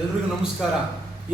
ಎಲ್ರಿಗೂ ನಮಸ್ಕಾರ.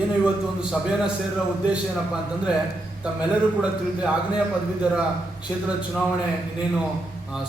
ಏನು ಇವತ್ತು ಒಂದು ಸಭೆಯನ್ನು ಸೇರಿರೋ ಉದ್ದೇಶ ಏನಪ್ಪ ಅಂತಂದರೆ, ತಮ್ಮೆಲ್ಲರೂ ಕೂಡ ತಿಳಿದ್ರೆ ಆಗ್ನೇಯ ಪದವೀಧರ ಕ್ಷೇತ್ರದ ಚುನಾವಣೆ ಇನ್ನೇನು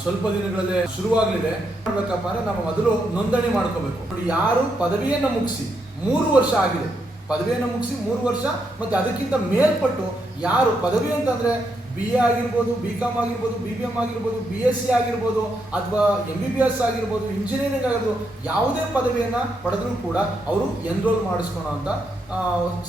ಸ್ವಲ್ಪ ದಿನಗಳಲ್ಲೇ ಶುರುವಾಗಲಿದೆ. ಮಾಡ್ಬೇಕಪ್ಪ ಅಂದರೆ ನಾವು ಮೊದಲು ನೋಂದಣಿ ಮಾಡ್ಕೋಬೇಕು. ಯಾರು ಪದವಿಯನ್ನು ಮುಗಿಸಿ ಮೂರು ವರ್ಷ ಆಗಿದೆ. ಪದವಿಯನ್ನು ಮುಗಿಸಿ ಮೂರು ವರ್ಷ, ಮತ್ತು ಅದಕ್ಕಿಂತ ಮೇಲ್ಪಟ್ಟು ಯಾರು ಪದವಿ ಅಂತಂದ್ರೆ ಬಿ ಎ ಆಗಿರ್ಬೋದು ಬಿ ಕಾಮ್ ಆಗಿರ್ಬೋದು ಬಿ ಬಿ ಎಂ ಆಗಿರ್ಬೋದು ಬಿ ಎಸ್ ಸಿ ಆಗಿರ್ಬೋದು, ಅಥವಾ ಎಂ ಬಿ ಬಿ ಎಸ್ ಆಗಿರ್ಬೋದು ಇಂಜಿನಿಯರಿಂಗ್ ಆಗಿರ್ಬೋದು, ಯಾವುದೇ ಪದವಿಯನ್ನು ಪಡೆದ್ರೂ ಕೂಡ ಅವರು ಎನ್ರೋಲ್ ಮಾಡಿಸ್ಕೊಳೋ ಅಂತ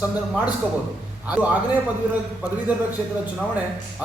ಸಂದರ್ಭ ಮಾಡಿಸ್ಕೋಬೋದು. ಅದು ಆಗ್ನೇಯ ಪದವಿ ಪದವೀಧರ ಕ್ಷೇತ್ರದ ಚುನಾವಣೆ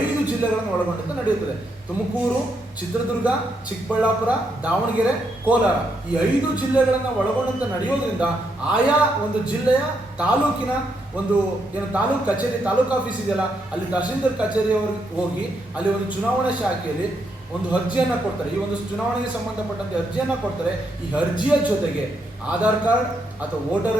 ಐದು ಜಿಲ್ಲೆಗಳನ್ನು ಒಳಗೊಂಡಂತೆ ನಡೆಯುತ್ತದೆ. ತುಮಕೂರು, ಚಿತ್ರದುರ್ಗ, ಚಿಕ್ಕಬಳ್ಳಾಪುರ, ದಾವಣಗೆರೆ, ಕೋಲಾರ. ಈ ಐದು ಜಿಲ್ಲೆಗಳನ್ನು ಒಳಗೊಂಡಂತೆ ನಡೆಯೋದ್ರಿಂದ ಆಯಾ ಒಂದು ಜಿಲ್ಲೆಯ ತಾಲೂಕಿನ ಒಂದು ಏನು ತಾಲೂಕು ಕಚೇರಿ, ತಾಲೂಕು ಆಫೀಸ್ ಇದೆಯಲ್ಲ, ಅಲ್ಲಿ ತಹಶೀಲ್ದಾರ್ ಕಚೇರಿಯವ್ರಿಗೆ ಹೋಗಿ ಅಲ್ಲಿ ಒಂದು ಚುನಾವಣಾ ಶಾಖೆಯಲ್ಲಿ ಒಂದು ಅರ್ಜಿಯನ್ನು ಕೊಡ್ತಾರೆ. ಈ ಒಂದು ಚುನಾವಣೆಗೆ ಸಂಬಂಧಪಟ್ಟಂತೆ ಅರ್ಜಿಯನ್ನು ಕೊಡ್ತಾರೆ. ಈ ಅರ್ಜಿಯ ಜೊತೆಗೆ ಆಧಾರ್ ಕಾರ್ಡ್ ಅಥವಾ ವೋಟರ್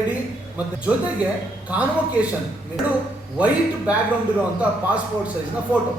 ಐ ಡಿ ಮತ್ತು ಜೊತೆಗೆ ಕಾನ್ವೊಕೇಶನ್ ಎರಡು ವೈಟ್ ಬ್ಯಾಕ್ಗ್ರೌಂಡ್ ಇರುವಂಥ ಪಾಸ್ಪೋರ್ಟ್ ಸೈಜ್ನ ಫೋಟೋ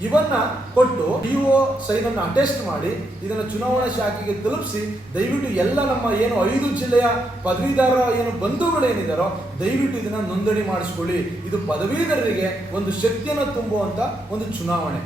ಇವನ್ನ ಕೊಟ್ಟು ಡಿಒ ಸೈನ್ ಅಟೆಸ್ಟ್ ಮಾಡಿ ಇದನ್ನ ಚುನಾವಣಾ ಶಾಖೆಗೆ ತಲುಪಿಸಿ, ದಯವಿಟ್ಟು ಎಲ್ಲ ನಮ್ಮ ಏನು ಐದು ಜಿಲ್ಲೆಯ ಪದವೀಧರ ಏನು ಬಂಧುಗಳು ಏನಿದಾರೋ ದಯವಿಟ್ಟು ಇದನ್ನ ನೋಂದಣಿ ಮಾಡಿಸ್ಕೊಳ್ಳಿ. ಇದು ಪದವೀಧರರಿಗೆ ಒಂದು ಶಕ್ತಿಯನ್ನು ತುಂಬುವಂತ ಒಂದು ಚುನಾವಣೆ.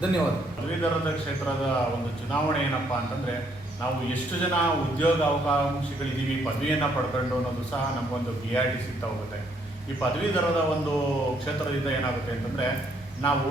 ಧನ್ಯವಾದ. ಪದವೀಧರದ ಕ್ಷೇತ್ರದ ಒಂದು ಚುನಾವಣೆ ಏನಪ್ಪಾ ಅಂತಂದ್ರೆ, ನಾವು ಎಷ್ಟು ಜನ ಉದ್ಯೋಗ ಅವಕಾಶಗಳಿದ್ದೀವಿ, ಪದವಿಯನ್ನ ಪಡ್ಕೊಂಡು ಅನ್ನೋದು ಸಹ ನಮಗೊಂದು ಡಿ ಸಿಗ್ತಾ ಹೋಗುತ್ತೆ. ಈ ಪದವೀಧರದ ಒಂದು ಕ್ಷೇತ್ರದಿಂದ ಏನಾಗುತ್ತೆ ಅಂತಂದ್ರೆ ನಾವು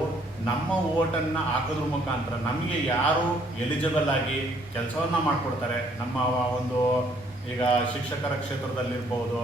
ನಮ್ಮ ಓಟನ್ನು ಹಾಕೋದ್ರ ಮುಖಾಂತರ ನಮಗೆ ಯಾರು ಎಲಿಜಿಬಲ್ ಆಗಿ ಕೆಲಸವನ್ನ ಮಾಡಿಕೊಡ್ತಾರೆ, ನಮ್ಮ ಒಂದು ಈಗ ಶಿಕ್ಷಕರ ಕ್ಷೇತ್ರದಲ್ಲಿರ್ಬೋದು,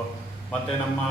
ಮತ್ತು ನಮ್ಮ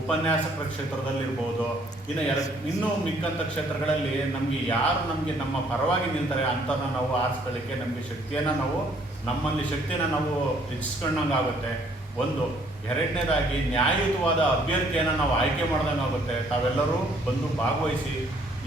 ಉಪನ್ಯಾಸಕರ ಕ್ಷೇತ್ರದಲ್ಲಿರ್ಬೋದು, ಇನ್ನು ಎರ ಇನ್ನೂ ಮಿಕ್ಕಂಥ ಕ್ಷೇತ್ರಗಳಲ್ಲಿ ನಮಗೆ ಯಾರು ನಮಗೆ ನಮ್ಮ ಪರವಾಗಿ ನಿಲ್ತಾರೆ ಅಂಥವ್ರನ್ನ ನಾವು ಆರಿಸ್ಕೊಳ್ಳಿಕ್ಕೆ ನಮಗೆ ಶಕ್ತಿಯನ್ನು ನಾವು, ನಮ್ಮಲ್ಲಿ ಶಕ್ತಿಯನ್ನು ನಾವು ಹೆಚ್ಚಿಸ್ಕೊಂಡಂಗಾಗುತ್ತೆ ಒಂದು, ಎರಡನೇದಾಗಿ ನ್ಯಾಯಯುತವಾದ ಅಭ್ಯರ್ಥಿಯನ್ನು ನಾವು ಆಯ್ಕೆ ಮಾಡ್ದಂಗಾಗುತ್ತೆ. ತಾವೆಲ್ಲರೂ ಬಂದು ಭಾಗವಹಿಸಿ.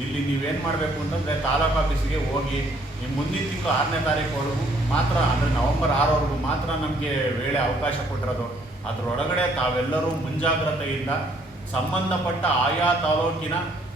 ಇಲ್ಲಿ ನೀವೇನು ಮಾಡಬೇಕು ಅಂತಂದರೆ ತಾಲೂಕು ಆಫೀಸಿಗೆ ಹೋಗಿ ನಿಮ್ಮ ಮುಂದಿನ ತಿಂಗಳು ಆರನೇ ತಾರೀಕುವರೆಗೂ ಮಾತ್ರ, ಅಂದರೆ ನವಂಬರ್ ಆರವರೆಗೂ ಮಾತ್ರ ನಮಗೆ ವೇಳೆ ಅವಕಾಶ ಕೊಟ್ಟಿರೋದು. ಅದರೊಳಗಡೆ ತಾವೆಲ್ಲರೂ ಮುಂಜಾಗ್ರತೆಯಿಂದ ಸಂಬಂಧಪಟ್ಟ ಆಯಾ ತಾಲೂಕಿನ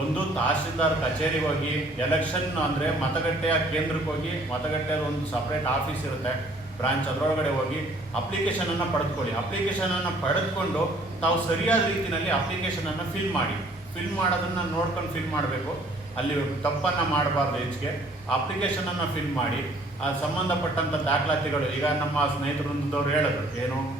ಒಂದು ತಹಶೀಲ್ದಾರ್ ಕಚೇರಿಗೆ ಹೋಗಿ ಎಲೆಕ್ಷನ್ ಅಂದರೆ ಮತಗಟ್ಟೆಯ ಕೇಂದ್ರಕ್ಕೆ ಹೋಗಿ ಮತಗಟ್ಟೆಯ ಒಂದು ಸಪ್ರೇಟ್ ಆಫೀಸ್ ಇರುತ್ತೆ ಬ್ರಾಂಚ್ ಅದರೊಳಗಡೆ ಹೋಗಿ ಅಪ್ಲಿಕೇಶನನ್ನು ಪಡೆದುಕೊಳ್ಳಿ. ಅಪ್ಲಿಕೇಶನನ್ನು ಪಡೆದುಕೊಂಡು ತಾವು ಸರಿಯಾದ ರೀತಿಯಲ್ಲಿ ಅಪ್ಲಿಕೇಶನನ್ನು ಫಿಲ್ ಮಾಡಿ. ಫಿಲ್ ಮಾಡೋದನ್ನು ನೋಡ್ಕೊಂಡು ಫಿಲ್ ಮಾಡಬೇಕು. ಅಲ್ಲಿ ತಪ್ಪನ್ನು ಮಾಡಬಾರ್ದು ಹೆಚ್ಚಿಗೆ. ಅಪ್ಲಿಕೇಶನನ್ನು ಫಿಲ್ ಮಾಡಿ, ಆ ಸಂಬಂಧಪಟ್ಟಂಥ ದಾಖಲಾತಿಗಳು, ಈಗ ನಮ್ಮ ಸ್ನೇಹಿತರೊಂದದವ್ರು ಹೇಳಿದ್ರು ಏನು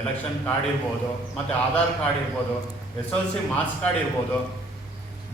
ಎಲೆಕ್ಷನ್ ಕಾರ್ಡ್ ಇರ್ಬೋದು, ಮತ್ತು ಆಧಾರ್ ಕಾರ್ಡ್ ಇರ್ಬೋದು S L C marks card ಇರ್ಬೋದು,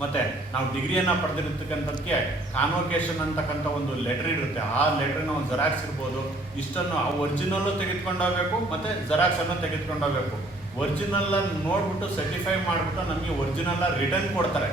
ಮತ್ತು ನಾವು ಡಿಗ್ರಿಯನ್ನು ಪಡೆದಿರ್ತಕ್ಕಂಥದ್ದಕ್ಕೆ ಕಾನ್ವೊಕೇಶನ್ ಅಂತಕ್ಕಂಥ ಒಂದು ಲೆಟರ್ ಇರುತ್ತೆ. ಆ ಲೆಟರ್ನ ಒಂದು ಜೆರಾಕ್ಸ್ ಇರ್ಬೋದು, ಇಷ್ಟನ್ನು ಆ ಒರಿಜಿನಲ್ಲೂ ತೆಗೆದುಕೊಂಡೋಗ್ಬೇಕು ಮತ್ತು ಜೆರಾಕ್ಸನ್ನು ಜೆರಾಕ್ಸ್ ಅನ್ನು ತೆಗೆದುಕೊಂಡು ಹೋಗ್ಬೇಕು. ಒರಿಜಿನಲ್ ನೋಡ್ಬಿಟ್ಟು ಸರ್ಟಿಫೈ ಮಾಡಿಬಿಟ್ಟು ನಮಗೆ ಒರಿಜಿನಲ್ ರಿಟರ್ನ್ ಕೊಡ್ತಾರೆ.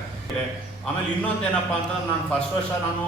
ಆಮೇಲೆ ಇನ್ನೊಂದು ಏನಪ್ಪ ಅಂತ ನಾನು ಫಸ್ಟ್ ವರ್ಷ ನಾನು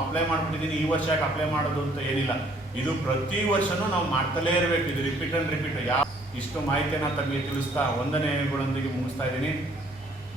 ಅಪ್ಲೈ ಮಾಡ್ಬಿಟ್ಟಿದ್ದೀನಿ ಈ ವರ್ಷ ಅಪ್ಲೈ ಮಾಡೋದು ಅಂತ ಏನಿಲ್ಲ. ಇದು ಪ್ರತಿ ವರ್ಷನೂ ನಾವು ಮಾಡ್ತಲೇ ಇರಬೇಕು. ಇದು ರಿಪೀಟ್ ಅಂಡ್ ರಿಪೀಟ್ ಯಾ, ಇಷ್ಟು ಮಾಹಿತಿಯನ್ನು ತಮಗೆ ತಿಳಿಸ್ತಾ ಒಂದನೇಗಳೊಂದಿಗೆ ಮುಗಿಸ್ತಾ ಇದ್ದೀನಿ.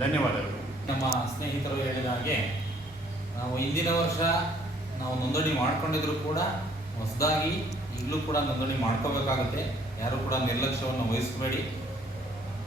ಧನ್ಯವಾದಗಳು. ನಮ್ಮ ಸ್ನೇಹಿತರು ಹೇಳಿದ ಹಾಗೆ, ನಾವು ಹಿಂದಿನ ವರ್ಷ ನಾವು ನೋಂದಣಿ ಮಾಡ್ಕೊಂಡಿದ್ರು ಕೂಡ ಹೊಸದಾಗಿ ಈಗಲೂ ಕೂಡ ನೋಂದಣಿ ಮಾಡ್ಕೋಬೇಕಾಗುತ್ತೆ. ಯಾರು ಕೂಡ ನಿರ್ಲಕ್ಷ್ಯವನ್ನು ವಹಿಸ್ಬೇಡಿ.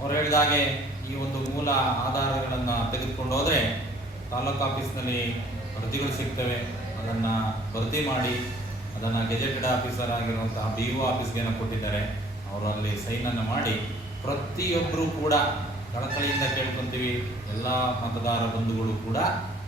ಅವ್ರು ಹೇಳಿದ ಹಾಗೆ ಈ ಒಂದು ಮೂಲ ಆಧಾರಗಳನ್ನು ತೆಗೆದುಕೊಂಡು ಹೋದರೆ ತಾಲೂಕು ಆಫೀಸ್ನಲ್ಲಿ ವರದಿಗಳು ಸಿಗ್ತವೆ. ಅದನ್ನು ಭರ್ತಿ ಮಾಡಿ ಅದನ್ನು ಗೆಜೆಟೆಡ್ ಆಫೀಸರ್ ಆಗಿರುವಂತಹ ಬಿ ಒ ಆಫೀಸ್ಗೆ ಕೊಟ್ಟಿದ್ದಾರೆ. ಅವರು ಅಲ್ಲಿ ಸೈನನ್ನು ಮಾಡಿ ಪ್ರತಿಯೊಬ್ಬರೂ ಕೂಡ ಕಳಕಳಿಯಿಂದ ಕೇಳ್ಕೊತೀವಿ. ಎಲ್ಲ ಮತದಾರ ಬಂಧುಗಳು ಕೂಡ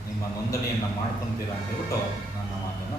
ನಿಮ್ಮ ನೋಂದಣಿಯನ್ನು ಮಾಡ್ಕೊಂತೀರಾ ಅಂತ ಹೇಳ್ಬಿಟ್ಟು ನನ್ನ ಮಾತನ್ನು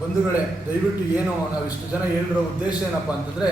ಬಂಧುಗಳೇ, ದಯವಿಟ್ಟು ಏನು ನಾವು ಇಷ್ಟು ಜನ ಹೇಳಿರೋ ಉದ್ದೇಶ ಏನಪ್ಪ ಅಂತಂದರೆ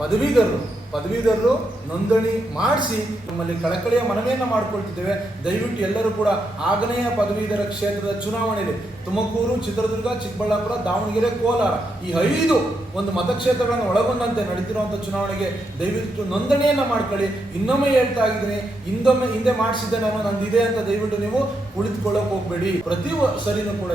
ಪದವೀಧರರು ಪದವೀಧರರು ನೋಂದಣಿ ಮಾಡಿಸಿ ನಮ್ಮಲ್ಲಿ ಕಳಕಳಿಯ ಮನವಿಯನ್ನು ಮಾಡಿಕೊಳ್ತಿದ್ದೇವೆ. ದಯವಿಟ್ಟು ಎಲ್ಲರೂ ಕೂಡ ಆಗ್ನೇಯ ಪದವೀಧರ ಕ್ಷೇತ್ರದ ಚುನಾವಣೆಯಲ್ಲಿ ತುಮಕೂರು, ಚಿತ್ರದುರ್ಗ, ಚಿಕ್ಕಬಳ್ಳಾಪುರ, ದಾವಣಗೆರೆ, ಕೋಲಾರ ಈ ಐದು ಒಂದು ಮತಕ್ಷೇತ್ರಗಳನ್ನು ಒಳಗೊಂಡಂತೆ ನಡೀತಿರುವಂಥ ಚುನಾವಣೆಗೆ ದಯವಿಟ್ಟು ನೋಂದಣಿಯನ್ನು ಮಾಡ್ಕೊಳ್ಳಿ. ಇನ್ನೊಮ್ಮೆ ಹೇಳ್ತಾ ಇದ್ದೀನಿ, ಹಿಂದೊಮ್ಮೆ ಹಿಂದೆ ಮಾಡಿಸಿದ್ದೆ ನಾನು ನಂದಿದೆ ಅಂತ ದಯವಿಟ್ಟು ನೀವು ಕುಳಿತುಕೊಳ್ಳೋಕೆ ಹೋಗಬೇಡಿ. ಪ್ರತಿ ಸರಿನೂ ಕೂಡ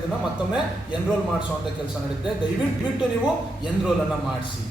ಇದನ್ನು ಮತ್ತೊಮ್ಮೆ ಎನ್ರೋಲ್ ಮಾಡಿಸುವಂಥ ಕೆಲಸ ನಡೆಯುತ್ತೆ ದಯವಿಟ್ಟು ಬಿಟ್ಟು ನೀವು ಎನ್ರೋಲನ್ನು ಮಾಡಿಸಿ.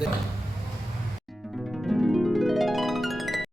ಮಾಡಿಸಿ